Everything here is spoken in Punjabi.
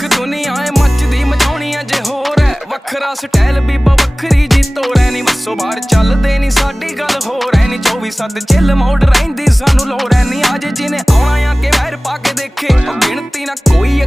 ਦੇਖ ਦੁਨੀਆ ਏ ਮੱਚਦੀ ਮਚਾਉਣੀ ਐ ਜੇ ਹੋਰ ਐ। ਵੱਖਰਾ ਸਟਾਈਲ ਬੀਬਾ ਵੱਖਰੀ ਜੀ ਤੋਰੈ ਨਹੀਂ ਵਸੋ ਬਾਹਰ ਚੱਲਦੇ ਨਹੀਂ ਸਾਡੀ ਗੱਲ ਹੋਰ ਐ ਨਹੀਂ 24 ਸੱਤ ਚਿੱਲ ਮੋੜ ਰਹਿੰਦੀ, ਸਾਨੂੰ ਲੋੜ ਐ ਨਹੀਂ ਅੱਜ ਜਿਹਨੇ ਆਉਣਾ ਆ, ਕੇ ਵੈਰ ਪਾ ਕੇ ਦੇਖੇ। ਗਿਣਤੀ ਨਾ ਕੋਈ